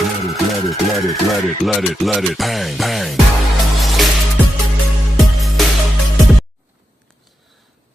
Let it, let it, let it, let it, let it, let it bang, bang.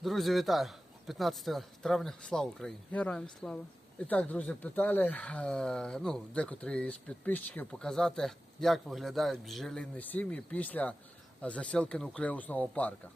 Друзі, вітаю! 15 травня, слава Україні! Героям слава. І так, друзі, питали, е, ну, декотрі із підписчиків показати, як виглядають бджолині сім'ї після засілки нуклеусного парка.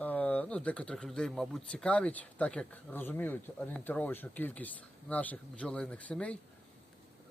Е, ну, декотрих людей, мабуть, цікавить, так як розуміють орієнтировочну кількість наших бджолиних сімей.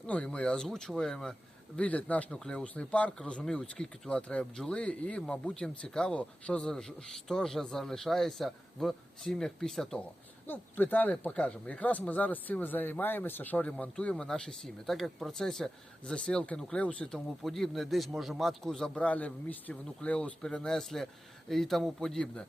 Ну і ми озвучуємо. Видять наш нуклеусний парк, розуміють, скільки туди треба бджоли, і, мабуть, їм цікаво, що, за, що ж залишається в сім'ях після того. Ну, питали, покажемо. Якраз ми зараз цим займаємося, що ремонтуємо наші сім'ї. Так як в процесі засілки нуклеусу і тому подібне, десь, може, матку забрали в місті в нуклеус, перенесли і тому подібне.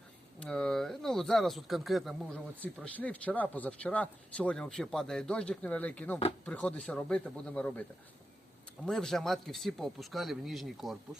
Е, Ну, от зараз от конкретно ми вже ці пройшли вчора, позавчора. Сьогодні взагалі падає дощик невеликий. Ну, приходиться робити, будемо робити. Ми вже матки всі поопускали в ніжній корпус.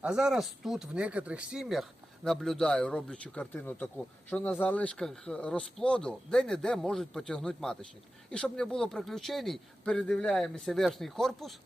А зараз тут в некоторих сім'ях наблюдаю, роблячи картину таку, що на залишках розплоду де-не-де можуть потягнути маточник. І щоб не було приключень, передивляємося верхній корпус.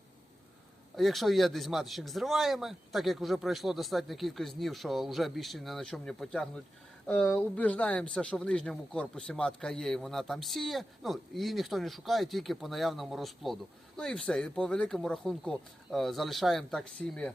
Якщо є десь маточник, зриваємо, так як вже пройшло достатньо кількість днів, що вже більше ні на чому не потягнуть. Е, убіждаємося, що в нижньому корпусі матка є і вона там сіє. Ну, її ніхто не шукає, тільки по наявному розплоду. Ну і все. І по великому рахунку е, залишаємо так сім'ї е,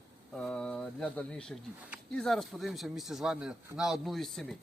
для дальніших дій. І зараз подивимося місце з вами на одну із сімей.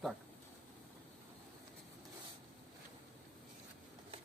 Так.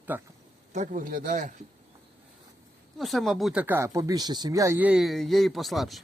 Так. Так виглядає Ну, це, мабуть, така побільше сім'я, є, є і послабші.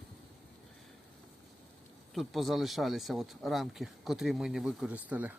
Тут позалишалися от рамки, котрі ми не використали.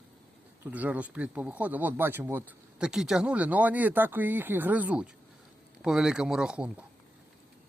Тут вже розпліт повиходив. От бачимо, от такі тягнули, але вони так і їх і гризуть по великому рахунку.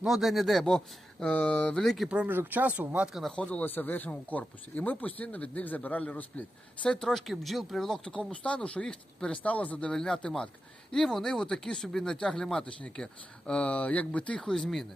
Ну, де-не-де, бо великий проміжок часу матка знаходилася в верхньому корпусі. І ми постійно від них забирали розпліт. Це трошки бджіл привело к такому стану, що їх перестала задовольняти матка. І вони отакі собі натягли маточники, е, якби тихої зміни.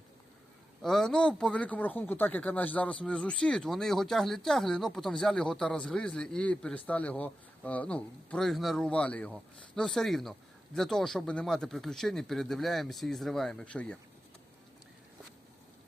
Е, ну, по великому рахунку, так як вони зараз внизу сіють, вони його тягли-тягли, ну потім взяли його та розгризли і перестали його, е, ну, проігнорували його. Ну, все рівно, для того, щоб не мати приключень, передивляємося і зриваємо, якщо є.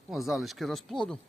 Ось залишки розплоду.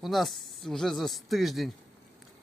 У нас вже за тиждень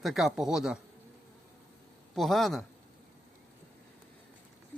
така погода погана.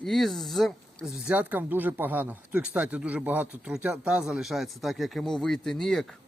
І з взятком дуже погано. Тут, кстати, дуже багато трута залишається, так як йому вийти ніяк.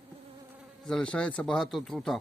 Залишається багато трута.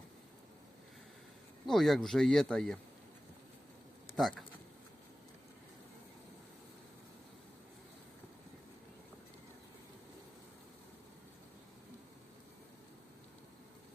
Ну, як вже є, та є. Так.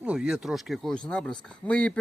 Ну, є трошки якогось набризка. Ми, їм,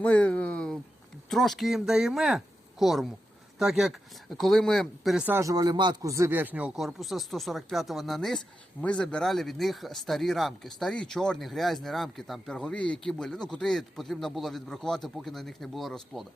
ми е, трошки їм даємо корму, так як коли ми пересаджували матку з верхнього корпусу 145-го на низ, ми забирали від них старі рамки. Старі, чорні, грязні рамки, там пергові, які були, ну, котрі потрібно було відбракувати, поки на них не було розплоду.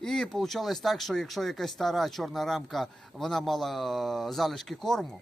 І вийшло так, що якщо якась стара чорна рамка вона мала е, залишки корму,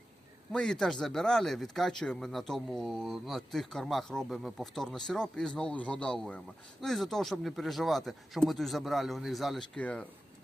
ми її теж забирали, відкачуємо на тому, на тих кормах робимо повторно сироп і знову згодовуємо. Ну і за того, щоб не переживати, що ми тут забирали у них залишки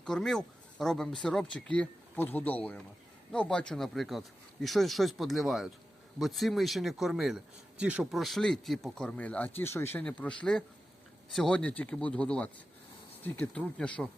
кормів, робимо сиропчик і подгодовуємо. Ну, бачу, наприклад, і щось, щось подливають. Бо ці ми ще не кормили. Ті, що пройшли, ті покормили, а ті, що ще не пройшли, сьогодні тільки будуть годуватися. Тільки трутня, що.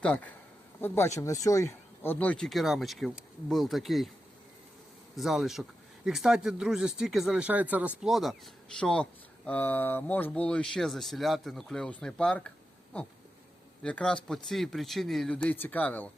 Так, от бачимо, на сьогодні одної тільки рамочки був такий залишок. І, кстати, друзі, стільки залишається розплода, що е, можна було ще засіляти нуклеусний парк. Ну, якраз по цій причині людей цікавило,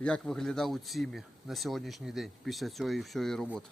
як виглядав у цімі на сьогоднішній день після цієї всієї роботи.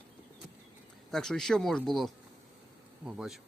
Так що ще можна було, ну, бачимо.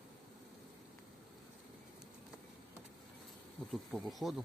Отут по виходу.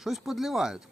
Щось підливають.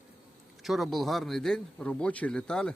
Вчора був гарний день, робочі літали.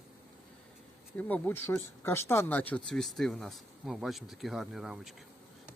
І, мабуть, щось каштан почав цвісти в нас. Ну, бачимо такі гарні рамочки.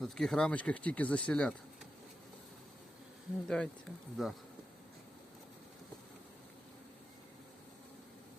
На таких рамочках тільки засілят. Дайте. Да.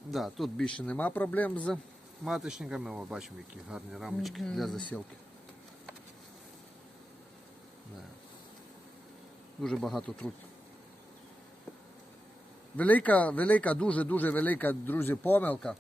Да, тут більше нема проблем з маточниками. Ми бачимо, які гарні рамочки для засілки. Да. Дуже багато трут. Велика, велика, дуже, дуже велика, друзі, помилка.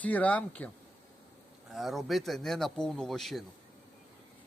Ці рамки е, робити не на повну вощину.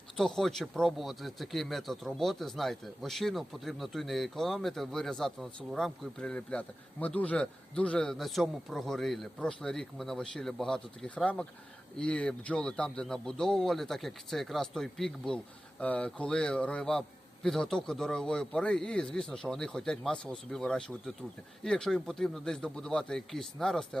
Хто хоче пробувати такий метод роботи, знайте, вощину потрібно ту не економити, вирізати на цілу рамку і приліпляти. Ми дуже, дуже на цьому прогоріли. Прошлий рік ми навощили багато таких рамок, і бджоли там, де набудовували, так як це якраз той пік був, е, коли роєва підготовка до роєвої пори, і звісно, що вони хочуть масово собі вирощувати трутні. І якщо їм потрібно десь добудувати якісь нарости,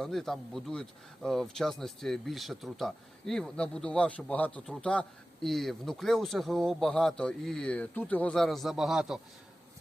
вони там будують е, в частності більше трута. І набудувавши багато трута, і в нуклеусах його багато, і тут його зараз забагато.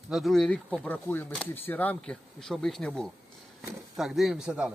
На другий рік побракуємо ці всі рамки, і щоб їх не було. Так, дивимося далі.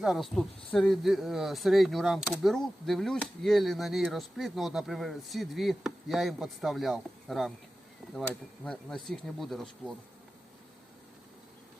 Зараз тут е, середню рамку беру, дивлюсь, єлі на ній розпліт. Ну, от, наприклад, ці дві я їм підставляв рамки. Давайте, на, на всіх не буде розплоду.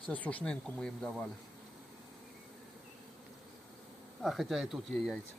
Це сушнинку ми їм давали. А хоча і тут є яйця.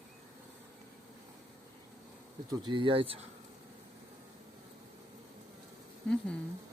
І тут є яйця.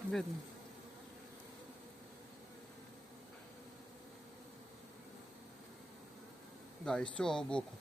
Видно. Да, і з цього боку.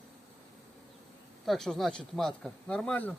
Так що, значить, матка нормально.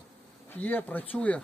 Є, працює.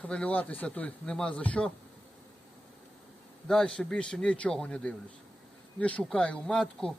Хвилюватися тут нема за що. Далі більше нічого не дивлюсь. Не шукаю матку.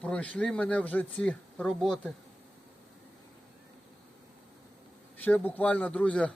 Пройшли мене вже ці роботи. Ще буквально, друзі,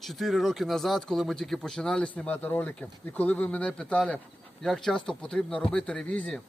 4 роки назад, коли ми тільки починали знімати ролики, і коли ви мене питали, як часто потрібно робити ревізії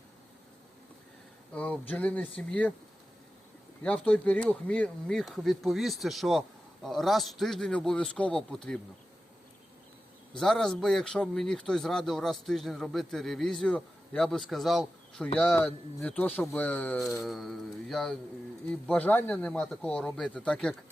в бджолиній сім'ї, я в той період міг, відповісти, що е, раз в тиждень обов'язково потрібно. Зараз би, якщо б мені хтось радив раз в тиждень робити ревізію, я би сказав, що я не то, щоб е, я і бажання нема такого робити, так як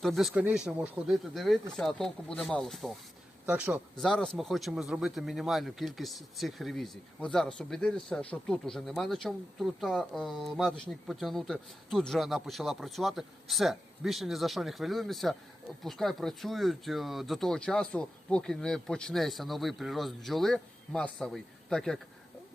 то безконечно можеш ходити дивитися, а толку буде мало з того. Так що зараз ми хочемо зробити мінімальну кількість цих ревізій. От зараз убедилися, що тут вже нема на чому трута е, маточник потягнути, тут вже вона почала працювати. Все, більше ні за що не хвилюємося. Пускай працюють е, до того часу, поки не почнеться новий прирост бджоли масовий, так як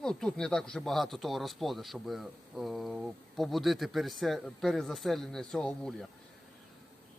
ну, тут не так уже багато того розплоду, щоб е, побудити пересе- перезаселення цього вулля.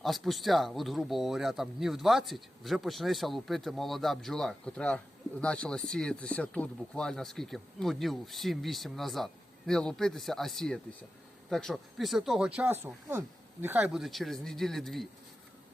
А спустя, от, грубо говоря, там днів 20 вже почнеться лупити молода бджола, яка почала сіятися тут буквально скільки, ну днів 7-8 назад. Не лупитися, а сіятися. Так що після того часу, ну нехай буде через неділі дві,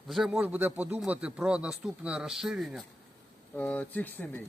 вже можна буде подумати про наступне розширення е, цих сімей,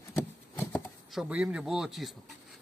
щоб їм не було тісно.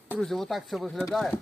Друзі, отак це виглядає.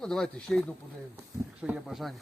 Ну давайте ще йду подивимось, якщо є бажання.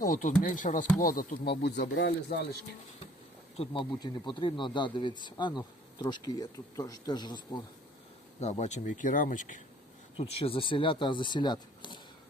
Ну, тут менше розплода, тут, мабуть, забрали залишки. Тут, мабуть, і не потрібно. Да, дивіться. А ну, трошки є, тут теж, теж розплод. Да, бачимо, які рамочки. Тут ще заселяти, а заселяти.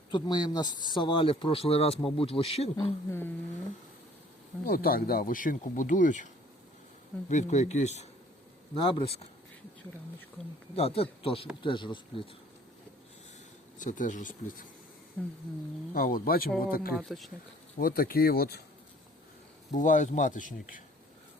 Тут ми їм насавали в прошлий раз, мабуть, вощинку. Ну так, да, вощинку будують. Видко якийсь набризк. Цю рамочку не Да, це теж, теж розпліт. Це теж розпліт. А от бачимо, О, от такий, маточник. От такі от бувають маточники.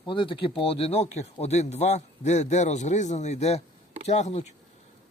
Вони такі поодинокі, один-два, де, де розгризаний, де тягнуть.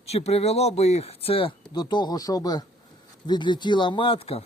Чи привело би їх це до того, щоб відлетіла матка?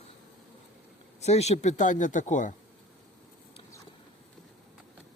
Це ще питання таке.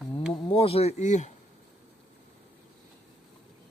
Може і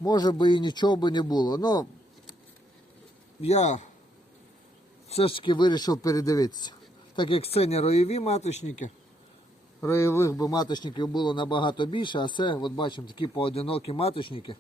може би і нічого би не було. Ну, я все ж таки вирішив передивитися. Так як це не роєві маточники, роєвих би маточників було набагато більше, а це, от бачимо, такі поодинокі маточники,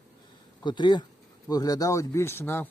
котрі виглядають більш на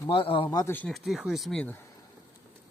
ма- а, маточник тихої сміни.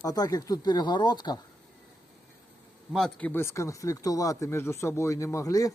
А так як тут перегородка, матки би сконфліктувати між собою не могли.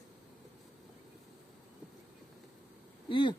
І,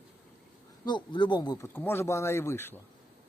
ну, в будь-якому випадку, може би вона і вийшла.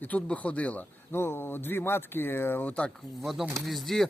І тут би ходила. Ну, дві матки е, отак в одному гнізді, е,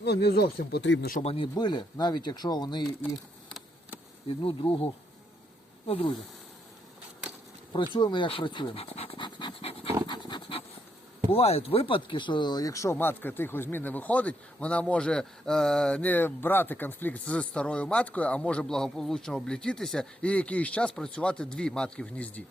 ну, не зовсім потрібно, щоб вони були, навіть якщо вони і одну другу. Ну, друзі. працюємо як працюємо. Бувають випадки, що якщо матка тихо змін не виходить, вона може е, не брати конфлікт з старою маткою, а може благополучно облітітися і якийсь час працювати дві матки в гнізді.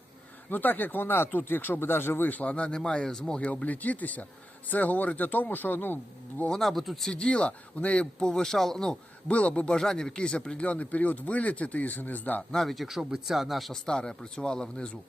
Ну так як вона тут, якщо б навіть вийшла, вона не має змоги облітітися, це говорить о тому, що ну, вона би тут сиділа, у неї повишало, ну, було б бажання в якийсь определений період вилітити із гнізда, навіть якщо б ця наша стара працювала внизу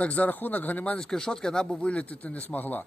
так за рахунок галіманської решетки вона б вилітити не змогла.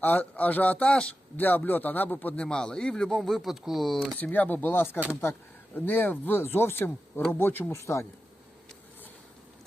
А ажіотаж для обльоту вона б піднімала. І в будь-якому випадку сім'я б була, скажімо так, не в зовсім робочому стані.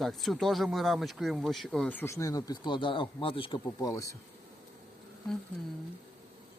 Так, цю теж ми рамочкуємо, вощ- о, сушнину підкладаємо. О, маточка попалася. Угу.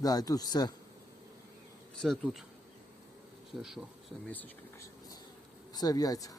Да, і тут все. Все тут. Це що? Це місячка якась. Все в яйцях.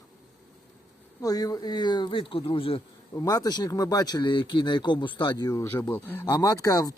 Ну і, і видку, друзі. Маточник ми бачили, який на якому стадії вже був. А матка,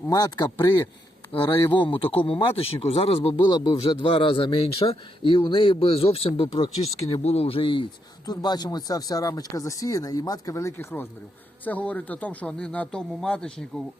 матка при раєвому такому маточнику зараз би була б вже два рази менша, і у неї би зовсім би практично не було вже яїць. Тут бачимо, ця вся рамочка засіяна і матка великих розмірів. Це говорить о тому, що вони на тому маточнику,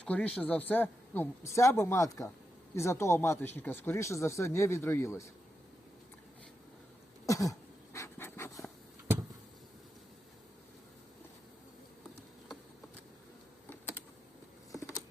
скоріше за все, ну, ця би матка із-за того маточника, скоріше за все, не відроїлась.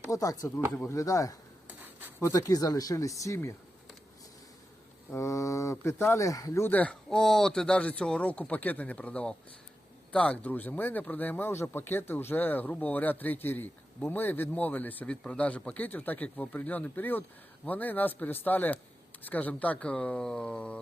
Отак це, друзі, виглядає. Отакі залишились сім'ї. Е, питали люди, о, ти навіть цього року пакети не продавав. Так, друзі, ми не продаємо вже пакети вже, грубо говоря, третій рік. Бо ми відмовилися від продажі пакетів, так як в определений період вони нас перестали, скажімо так, е,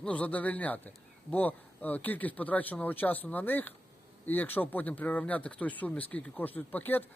ну, задовольняти. Бо е, кількість потраченого часу на них, і якщо потім прирівняти к той сумі, скільки коштує пакет, е,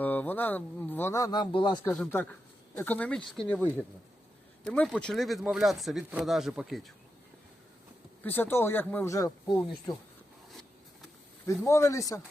вона, вона нам була, скажімо так, економічно невигідна. І ми почали відмовлятися від продажі пакетів. Після того, як ми вже повністю відмовилися,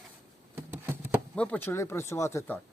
ми почали працювати так.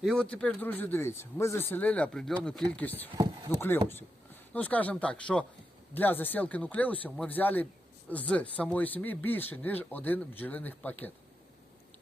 І от тепер, друзі, дивіться, ми заселили определену кількість нуклеусів. Ну, скажімо так, що для засілки нуклеусів ми взяли з самої сім'ї більше, ніж один бджолиних пакет,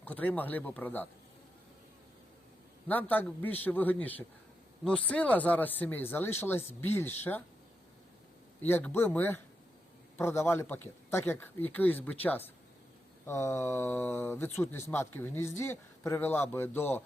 котрий могли би продати. Нам так більше вигідніше. Ну, сила зараз сімей залишилась більше, якби ми продавали пакет. Так як якийсь би час е, відсутність матки в гнізді привела би до е,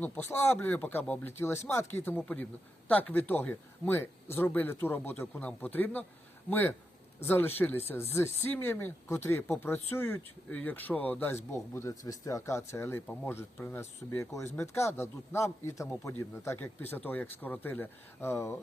ну, послаблення, поки б облетілась матки і тому подібне. Так, в ітогі ми зробили ту роботу, яку нам потрібно. Ми залишилися з сім'ями, котрі попрацюють. Якщо дасть Бог буде цвісти акація, липа, можуть принести собі якогось метка, дадуть нам і тому подібне. Так як після того, як скоротили е,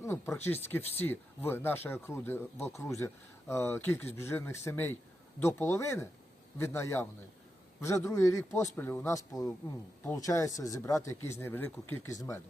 ну, практично всі в нашій окрузі, в окрузі е, кількість бюджетних сімей до половини від наявної, вже другий рік поспіль у нас виходить зібрати якусь невелику кількість меду.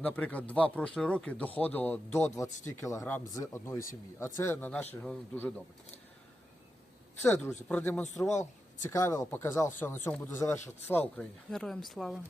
Наприклад, два прошлі роки доходило до 20 кг з одної сім'ї. А це на наш регіон дуже добре. Все, друзі, продемонстрував, цікавило, показав, все, на цьому буду завершувати. Слава Україні! Героям слава.